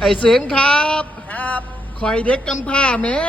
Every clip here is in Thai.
ไอ้เสียงครับครับคอยเด็กกำพร้าแหม่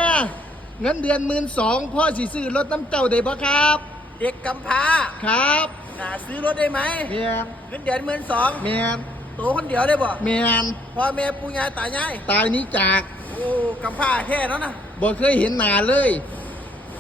เงินเดือนหมื่นสองพ่อสิซื้อรถน้ำเจ้าได้ปะครับ เด็กกำพร้าครับน่าซื้อรถได้ไหมแมนเงินเดือนหมื่นสองแมนตัวคนเดียวได้บ่แมนพ่อแม่ปู่ย่าตายายตายนี้จากโอ้กำพร้าแท้แล้วนะบ่เคยเห็นหน้าเลย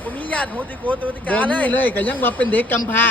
ผมมีญาติโหติโกตัวติบ่กาเลมียเลยก็ยังว่าเป็นเด็กกำพร้า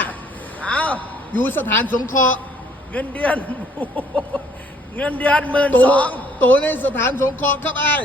เอาอยู่สถานสงเคราะห์เงินเดือน เงินเดือนหมื่นโตสอง โตในสถานสงเคราะห์ครับไอ้าย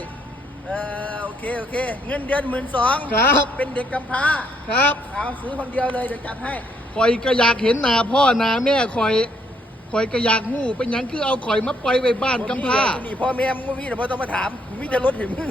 เออโอเคโอเค เงินเดือนหมื่นสองครับเป็นเด็กกำพร้า ครับเอาซื้อคนเดียวเลยเดี๋ยวจัดให้คอยก็อยากเห็นหน้าพ่อหน้าแม่คอยคอยก็อยากหู้เป็นหยังคือเอาข่อยมาปล่อยไว้บ้านกำพร้านี่พ่อแม่มึงก็มีแต่พ่อต้องมาถามมึงมีแต่รถเห็นมึง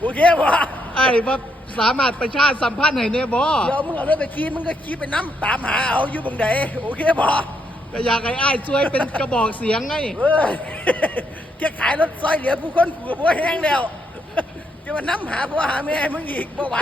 โอเคป่ะไอ้ว่าสามารถประชาสัมพันธ์ให้แน่บ่เดี๋ยวมึงเอารถไปขี่มึงก็ขี่ไปน้ำตามหาเอาอยู่บังใดโอเคป่ะก็อยากให้อ้ายช่วยเป็นกระบอกเสียงไง เฮ้ยแค่ขายรถซอยเหลือผู้คนกูก็บ่แห้งแล้ว จะมาน้ำหาพ่อหาแม่ให้มึงอีกบ่ไหว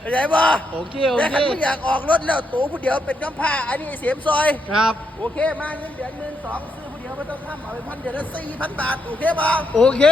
เข้าใจป่ะโอเคโอแต่เคถ้ามึงอยากออกรถแล้วตัวผู้เดียวเป็นกำพร้าอันนี้เสียมซอย ครับ โอเคมาเงินเดือนเงินสองซื้อผู้เดียวไม่ต้องทำเอาไปพันเดือนละสี่พันบาท โอเคป่ะโอเค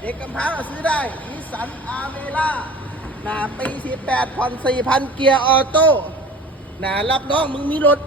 เด็กกำพร้าเราซื้อได้นิสสันอาร์เมล่าหนาปี18ผ่อน4,000เกียร์ออโต้หนารับน้องมึงมีรถ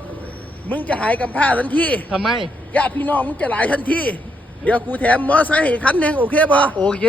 มึงจะหายกำพร้าทันทีทำไม ญาติพี่น้องมึงจะหลายทันที เดี๋ยวกูแถมมอไซค์ให้คันหนึ่งโอเคป่ะโอเค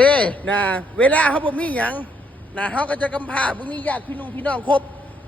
นะเวลาเขาบ่มีหยังนะเขาก็จะกำพร้าบ่มีญาติพี่น้องพี่น้องครบ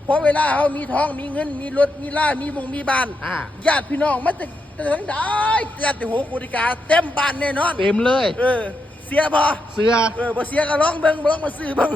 เพราะเวลาเขามีท้องมีเงินมีรถมีล่ามีมงมีบ้านอ่า ญาติพี่น้องมันจะจะทั้งได้ญาติโหกุฎิกาเต็มบ้านแน่นอนเต็มเลย เออ เสียบ่ เสือ เออบ่เสียก็ร้องเบิ่งบ่ร้องมาซื้อเบิ่ง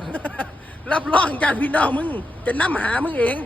รับรองญาติพี่น้องมึง จะนำหามึงเอง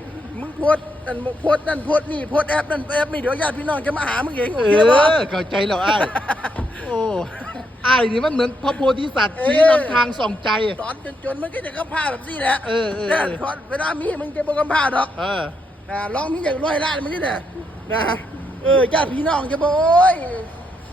มึงโพสต์นั่นโพสต์นั่นโพสต์นี่โพสต์แอปนั่นแอปนี่เดี๋ยวญาติพี่น้องจะมาหามึงเองโอเอเคบ่อเข้าใจแล้วอ้ายโอ้อ้ายนี่มันเหมือนพระโพธิสัตว์เออชี้นำทางส่องใจ สอนจนๆมันก็จะกำพร้าแบบนี้แหละเออเออแต่ตอนเวลามีมึงจะบ่กำพร้าดอกเออ นะร้องมีอย่างร้อยล้านมันนี่แหละนะเออญาติพี่น้องจะบ่โอ้ย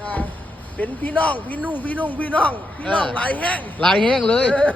นะเป็นพี่น้องพี่นุ่งพี่นุ่งพี่น้องพี่น้องเออ หลายแห้งลายแห้งเลย เออ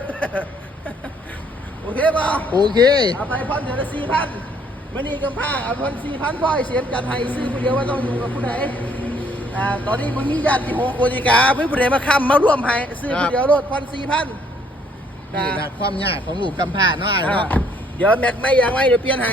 โอเคป่ะโอเค เอาไปพันเดือนละสี่พันมันนี่กำผ้าเอาพันสี่พันพ่อยเสียมจัดให้ซื้อผู้เดียวว่าต้องอยู่กับผู้ใดอ่าตอนนี้ผมมีญาติที่โฮโอติกาเพื่อผู้ใดมาค้ำมาร่วมให้ซื้อผู้เดียวรถพันสี่พันนี่แหละความยากของลูกกำพร้าเนาะอ้ายเนาะเดี๋ยวแม็กไม่ยังไม่เดี๋ยวเปลี่ยนให้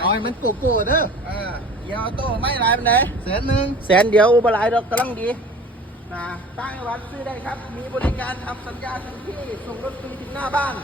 เอาให้มันโกโก้เด้ออ่าเดี๋ยวเอาโต้ไม่หลายเป็นไหนแสนหนึ่งแสนเดียวอุบลายดอกกำลังดีนะตั้งวัดซื้อได้ครับ มีบริการทำสัญญาถึงที่ส่งรถฟรีถึงหน้าบ้าน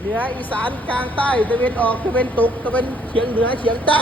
เหนืออีสานกลางใต้ตะเวนออกตะเวนตกตะเวนเฉียงเหนือเฉียงใต้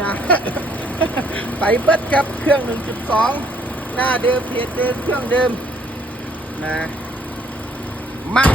นะไปเบิดครับเครื่อง 1.2 หน้าเดิมเพจเดิมเครื่องเดิมนะมา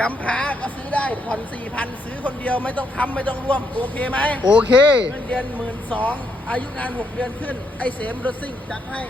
กำพร้าก็ซื้อได้ผ่อน4,000ซื้อคนเดียวไม่ต้องค้ำไม่ต้องร่วม โอเคไหมโอเคเงินเดือนหมื่นสองอายุงาน6เดือนขึ้น ไอเสมรถซิ่งจัดให้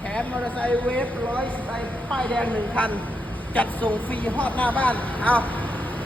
แถมมอเตอร์ไซค์เวฟร้อยไซค์ป้ายแดงหนึ่งคัน จัดส่งฟรีฮอดหน้าบ้าน เอา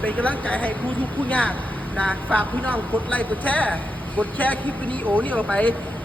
เป็นกำลังใจให้ผู้ทุกข์ผู้ยากนะฝากพี่น้องกดไลค์กดแชร์กดแชร์คลิปวิดีโอนี้ออกไป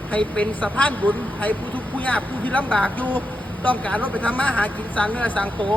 ให้เป็นสะพานบุญให้ผู้ทุกข์ผู้ยากผู้ที่ลำบากอยู่ ต้องการรถไปทำมาหากินสั่งเนื้อสั่งโตว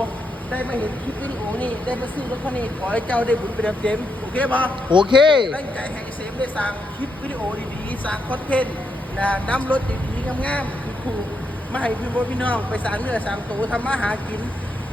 ได้มาเห็นคลิปวิดีโอนี้ได้มาซื้อรถคันนี้ขอให้เจ้าได้บุญไปเต็มๆโอเคปะโอเคตั้งใจให้เซฟได้สร้างคลิปวิดีโอดีๆสร้างคอนเทนต์นะนำรถดีๆงามๆถูกๆมาให้พี่บพี่น้องไปสร้างเนื้อสร้างตัวทำมาหากิน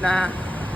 นะ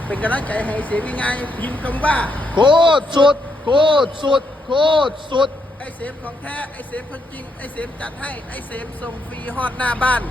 เป็นกำลังใจให้เซฟยังไงพิมพ์คำว่าโคตรสุด โคตรสุด โคตรสุด ไอเซฟของแท้ไอเซฟคนจริงไอเซฟจัดให้ไอเซฟส่งฟรีฮอดหน้าบ้าน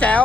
แจ๋ว